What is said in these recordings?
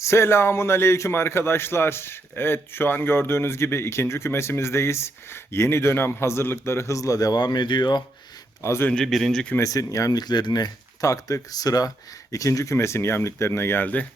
Selamun aleyküm arkadaşlar. Evet şu an gördüğünüz gibi ikinci kümesimizdeyiz. Yeni dönem hazırlıkları hızla devam ediyor. Az önce birinci kümesin yemliklerini taktık. Sıra ikinci kümesin yemliklerine geldi.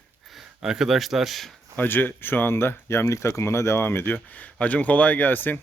Arkadaşlar Hacı şu anda yemlik takımına devam ediyor. Hacım kolay gelsin.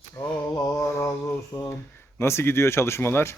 Sağ ol, Allah razı olsun. Nasıl gidiyor çalışmalar?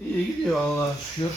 İyi gidiyor Allah'a şükür.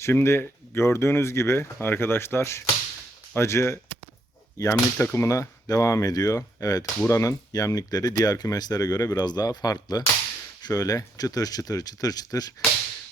Şimdi gördüğünüz gibi arkadaşlar acı yemlik takımına devam ediyor. Evet buranın yemlikleri diğer kümeslere göre biraz daha farklı. Şöyle çıtır çıtır çıtır çıtır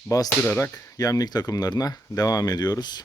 bastırarak yemlik takımlarına devam ediyoruz.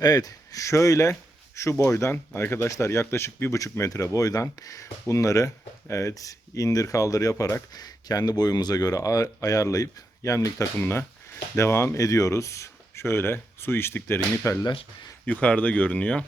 Evet şöyle şu boydan arkadaşlar yaklaşık bir buçuk metre boydan bunları evet indir kaldır yaparak kendi boyumuza göre ayarlayıp yemlik takımına devam ediyoruz. Şöyle su içtikleri nipeller yukarıda görünüyor.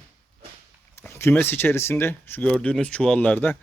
Kümes içerisinde şu gördüğünüz çuvallarda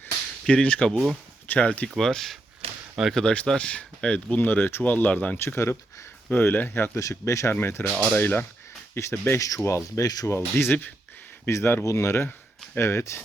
pirinç kabuğu, çeltik var. Arkadaşlar evet bunları çuvallardan çıkarıp böyle yaklaşık 5'er metre arayla işte 5 çuval 5 çuval dizip bizler bunları evet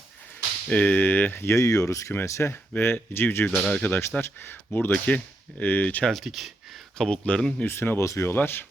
eee, yayıyoruz kümese ve civcivler arkadaşlar buradaki eee, çeltik kabukların üstüne basıyorlar.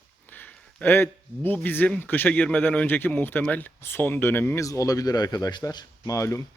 Evet bu bizim kışa girmeden önceki muhtemel son dönemimiz olabilir arkadaşlar. Malum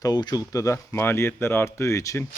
tavukçulukta da maliyetler arttığı için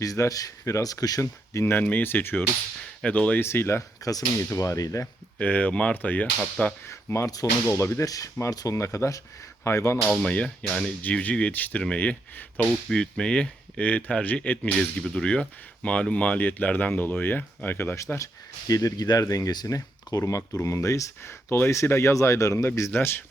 bizler biraz kışın dinlenmeyi seçiyoruz. E, dolayısıyla Kasım itibariyle e, Mart ayı hatta Mart sonu da olabilir. Mart sonuna kadar hayvan almayı yani civciv yetiştirmeyi, tavuk büyütmeyi e, tercih etmeyeceğiz gibi duruyor. Malum maliyetlerden dolayı arkadaşlar gelir gider dengesini korumak durumundayız. Dolayısıyla yaz aylarında bizler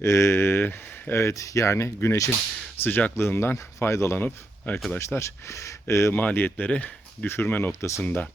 eee, evet yani güneşin sıcaklığından faydalanıp arkadaşlar eee, maliyetleri düşürme noktasında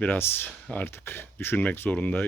biraz artık düşünmek zorunda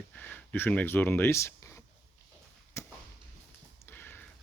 düşünmek zorundayız.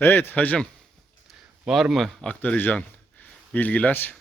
Evet hacım var mı aktaracağın bilgiler?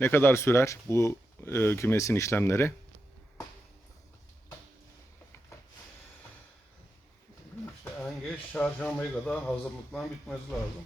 Ne kadar sürer bu eee, kümesin işlemleri? İşte en geç çarşambaya kadar hazırlıkların bitmesi lazım.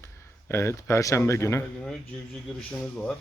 Evet, perşembe günü. Perşembe günü civciv girişimiz var.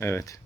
Evet.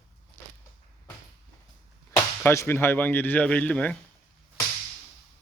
Kaç bin hayvan geleceği belli mi?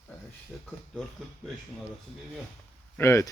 E işte 44-45 bin arası geliyor. Evet.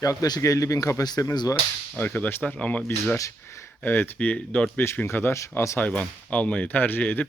Yaklaşık 50 bin kapasitemiz var arkadaşlar ama bizler evet bir 4-5 bin kadar az hayvan almayı tercih edip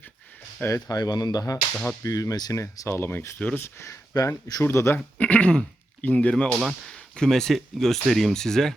evet hayvanın daha rahat büyümesini sağlamak istiyoruz. Ben şurada da indirme olan kümesi göstereyim size.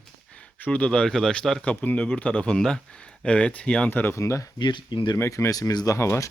Şurada da arkadaşlar kapının öbür tarafında evet yan tarafında bir indirme kümesimiz daha var.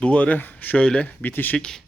Duvarı şöyle bitişik.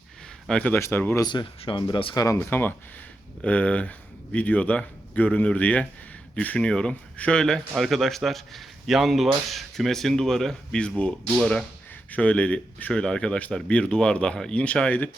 Arkadaşlar burası şu an biraz karanlık ama e, videoda görünür diye düşünüyorum. Şöyle arkadaşlar yan duvar kümesin duvarı biz bu duvara şöyle şöyle arkadaşlar bir duvar daha inşa edip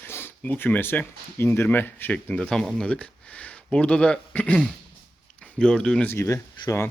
bu kümese indirme şeklinde tamamladık. Burada da gördüğünüz gibi şu an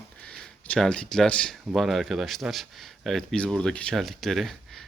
çeltikler var arkadaşlar. Evet biz buradaki çeltikleri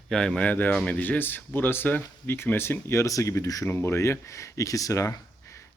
yaymaya devam edeceğiz. Burası bir kümesin yarısı gibi düşünün burayı. İki sıra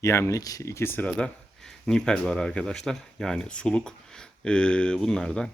yemlik, iki sırada nipel var arkadaşlar. Yani suluk Ee, bunlardan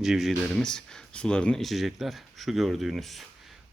civcivlerimiz sularını içecekler. Şu gördüğünüz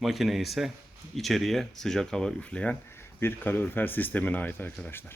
makine ise içeriye sıcak hava üfleyen bir kalorifer sistemine ait arkadaşlar.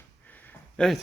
Evet.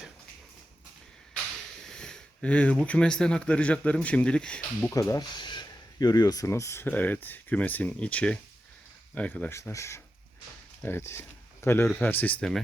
Ee, bu kümesten aktaracaklarım şimdilik bu kadar. Görüyorsunuz. Evet kümesin içi arkadaşlar. Evet kalorifer sistemi,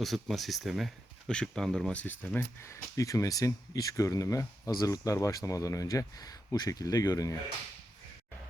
ısıtma sistemi, ışıklandırma sistemi, bir kümesin iç görünümü hazırlıklar başlamadan önce bu şekilde görünüyor.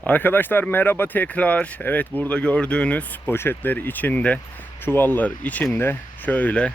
Arkadaşlar merhaba tekrar. Evet burada gördüğünüz poşetler içinde, çuvallar içinde şöyle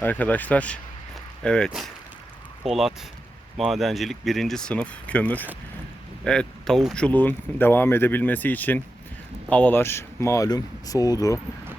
arkadaşlar. Evet Polat madencilik birinci sınıf kömür. Evet tavukçuluğun devam edebilmesi için havalar malum soğudu.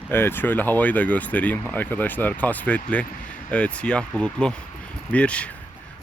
Evet şöyle havayı da göstereyim arkadaşlar kasvetli. Evet siyah bulutlu bir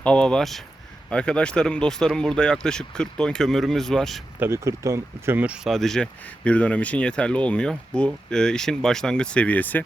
hava var. Arkadaşlarım, dostlarım burada yaklaşık 40 ton kömürümüz var. Tabii 40 ton kömür sadece bir dönem için yeterli olmuyor. Bu e, işin başlangıç seviyesi.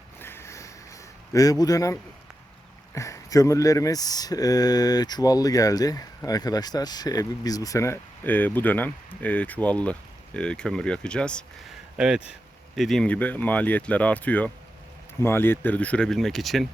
E, bu dönem kömürlerimiz e, çuvallı geldi arkadaşlar. E, biz bu sene e, bu dönem e, çuvallı e, kömür yakacağız. Evet dediğim gibi maliyetler artıyor. Maliyetleri düşürebilmek için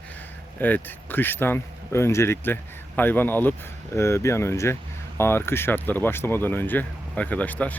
evet kıştan öncelikle hayvan alıp e, bir an önce ağır kış şartları başlamadan önce arkadaşlar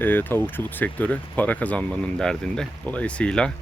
e, tavukçuluk sektörü para kazanmanın derdinde. Dolayısıyla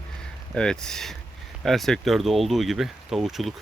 evet her sektörde olduğu gibi tavukçuluk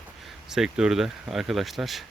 sektörü de arkadaşlar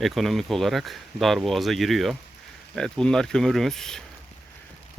ekonomik olarak darboğaza giriyor. Evet bunlar kömürümüz.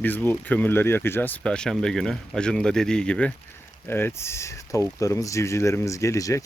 Biz bu kömürleri yakacağız Perşembe günü. Acının da dediği gibi evet tavuklarımız, civcivlerimiz gelecek.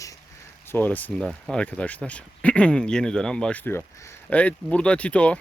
Sonrasında arkadaşlar yeni dönem başlıyor. Evet burada Tito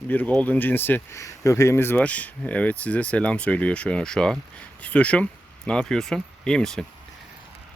bir golden cinsi köpeğimiz var. Evet size selam söylüyor şu, şu an. Titoş'um ne yapıyorsun? İyi misin?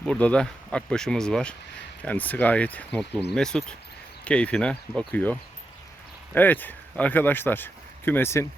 Burada da akbaşımız var. Kendisi gayet mutlu, mesut. Keyfine bakıyor. Evet arkadaşlar kümesin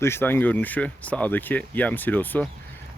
dıştan görünüşü sağdaki yem silosu.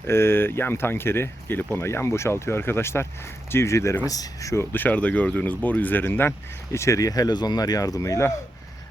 Ee, yem tankeri gelip ona yem boşaltıyor arkadaşlar. Civcivlerimiz şu dışarıda gördüğünüz boru üzerinden içeriye helezonlar yardımıyla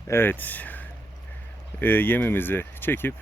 evet e, yemimizi çekip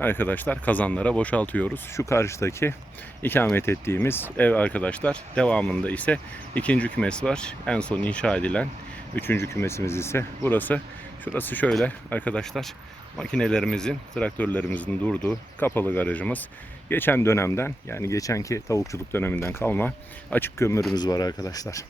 arkadaşlar kazanlara boşaltıyoruz. Şu karşıdaki ikamet ettiğimiz ev arkadaşlar. Devamında ise ikinci kümes var. En son inşa edilen üçüncü kümesimiz ise burası. Şurası şöyle arkadaşlar. Makinelerimizin, traktörlerimizin durduğu kapalı garajımız. Geçen dönemden yani geçenki tavukçuluk döneminden kalma açık kömürümüz var arkadaşlar.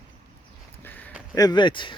Evet.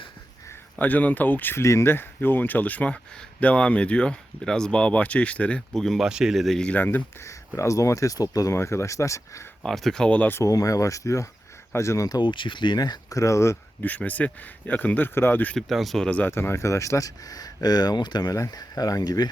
Acının tavuk çiftliğinde yoğun çalışma devam ediyor. Biraz bağ bahçe işleri. Bugün bahçeyle de ilgilendim. Biraz domates topladım arkadaşlar. Artık havalar soğumaya başlıyor. Hacının tavuk çiftliğine kırağı düşmesi yakındır. Kırağı düştükten sonra zaten arkadaşlar e, muhtemelen herhangi bir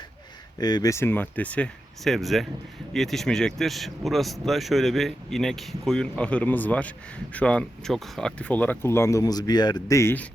e, besin maddesi, sebze yetişmeyecektir. Burası da şöyle bir inek koyun ahırımız var. Şu an çok aktif olarak kullandığımız bir yer değil.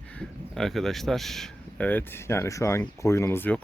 Arkadaşlar evet yani şu an koyunumuz yok.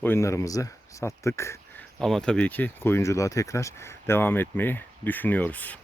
Koyunlarımızı sattık. Ama tabii ki koyunculuğa tekrar devam etmeyi düşünüyoruz.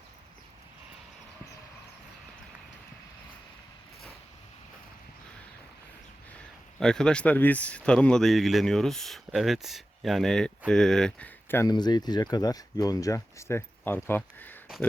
Arkadaşlar biz tarımla da ilgileniyoruz. Evet yani e, kendimize yetecek kadar yonca, işte arpa, e,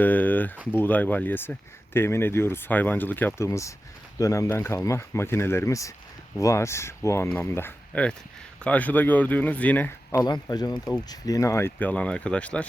buğday balyası temin ediyoruz. Hayvancılık yaptığımız dönemden kalma makinelerimiz var bu anlamda. Evet karşıda gördüğünüz yine alan Hacı'nın tavuk çiftliğine ait bir alan arkadaşlar.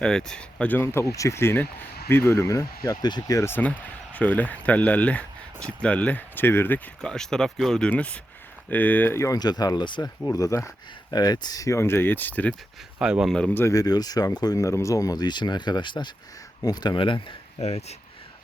Evet Hacı'nın tavuk çiftliğinin bir bölümünü yaklaşık yarısını şöyle tellerle çitlerle çevirdik. Karşı taraf gördüğünüz e, yonca tarlası. Burada da evet yonca yetiştirip hayvanlarımıza veriyoruz. Şu an koyunlarımız olmadığı için arkadaşlar muhtemelen evet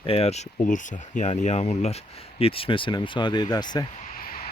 eğer olursa yani yağmurlar yetişmesine müsaade ederse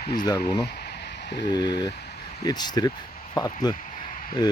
bizler bunu e, yetiştirip farklı e,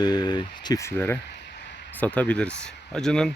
çiftçilere satabiliriz. Acının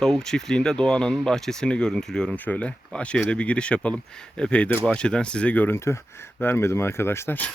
tavuk çiftliğinde Doğan'ın bahçesini görüntülüyorum şöyle. Bahçeye de bir giriş yapalım. Epeydir bahçeden size görüntü vermedim arkadaşlar.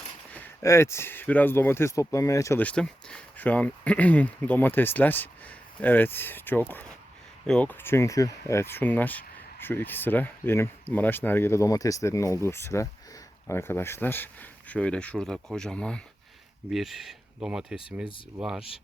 Evet biraz domates toplamaya çalıştım. Şu an domatesler evet çok yok. Çünkü evet şunlar şu iki sıra benim Maraş Nergele domateslerin olduğu sıra arkadaşlar. Şöyle şurada kocaman bir domatesimiz var.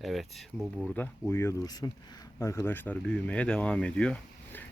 Evet bu burada uyuya dursun. Arkadaşlar büyümeye devam ediyor.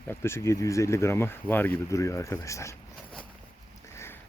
Yaklaşık 750 gramı var gibi duruyor arkadaşlar.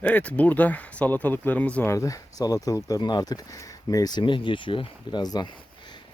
Evet burada salatalıklarımız vardı. Salatalıkların artık mevsimi geçiyor. Birazdan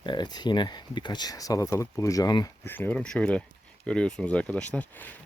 evet yine birkaç salatalık bulacağımı düşünüyorum. Şöyle görüyorsunuz arkadaşlar.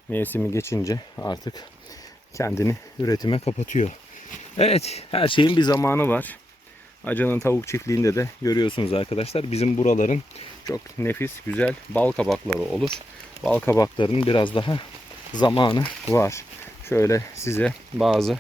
Mevsimi geçince artık kendini üretime kapatıyor. Evet her şeyin bir zamanı var. Acının tavuk çiftliğinde de görüyorsunuz arkadaşlar. Bizim buraların çok nefis, güzel bal kabakları olur. Bal kabaklarının biraz daha zamanı var. Şöyle size bazı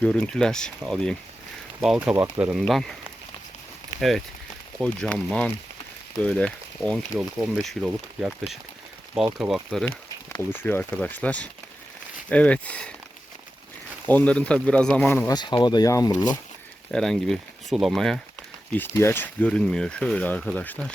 görüntüler alayım. Bal kabaklarından. Evet, kocaman böyle 10 kiloluk, 15 kiloluk yaklaşık bal kabakları oluşuyor arkadaşlar. Evet. Onların tabi biraz zamanı var. Havada yağmurlu herhangi bir sulamaya ihtiyaç görünmüyor. Şöyle arkadaşlar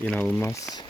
inanılmaz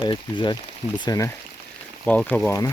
evet güzel bu sene bal kabağına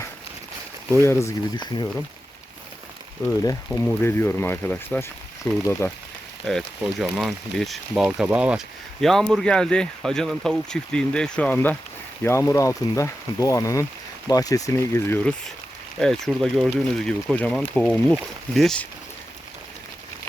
doyarız gibi düşünüyorum. Öyle umut ediyorum arkadaşlar. Şurada da evet kocaman bir bal kabağı var. Yağmur geldi. Hacı'nın tavuk çiftliğinde şu anda yağmur altında Doğan'ın bahçesini geziyoruz. Evet şurada gördüğünüz gibi kocaman tohumluk bir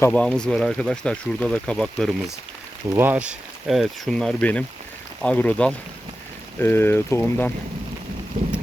kabağımız var arkadaşlar. Şurada da kabaklarımız var. Evet şunlar benim agrodal e, tohumdan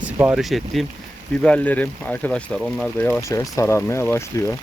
sipariş ettiğim biberlerim arkadaşlar. Onlar da yavaş yavaş sararmaya başlıyor.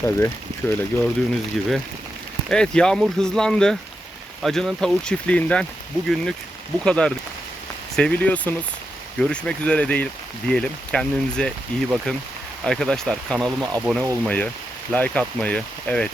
Tabi şöyle gördüğünüz gibi. Evet yağmur hızlandı. Acının tavuk çiftliğinden bugünlük bu kadar. Seviliyorsunuz. Görüşmek üzere değil, diyelim. Kendinize iyi bakın. Arkadaşlar kanalıma abone olmayı, like atmayı, evet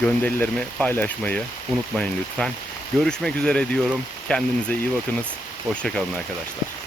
gönderilerimi paylaşmayı unutmayın lütfen. Görüşmek üzere diyorum. Kendinize iyi bakınız. Hoşçakalın arkadaşlar.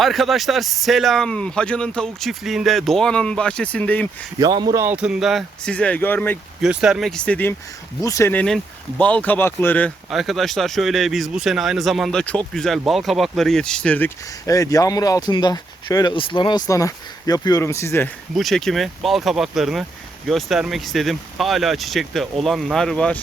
Arkadaşlar selam. Hacı'nın tavuk çiftliğinde Doğan'ın bahçesindeyim. Yağmur altında size görmek göstermek istediğim bu senenin bal kabakları. Arkadaşlar şöyle biz bu sene aynı zamanda çok güzel bal kabakları yetiştirdik. Evet yağmur altında şöyle ıslana ıslana yapıyorum size bu çekimi bal kabaklarını göstermek istedim. Hala çiçekte olanlar var.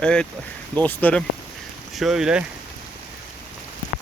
Evet dostlarım şöyle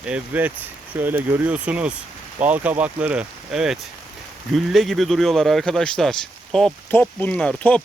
Evet şöyle görüyorsunuz bal kabakları. Evet gülle gibi duruyorlar arkadaşlar. Top top bunlar top.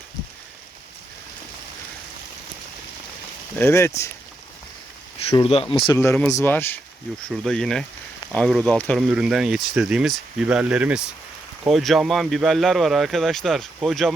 Evet şurada mısırlarımız var. Yok şurada yine agrodal tarım üründen yetiştirdiğimiz biberlerimiz. Kocaman biberler var arkadaşlar. Kocaman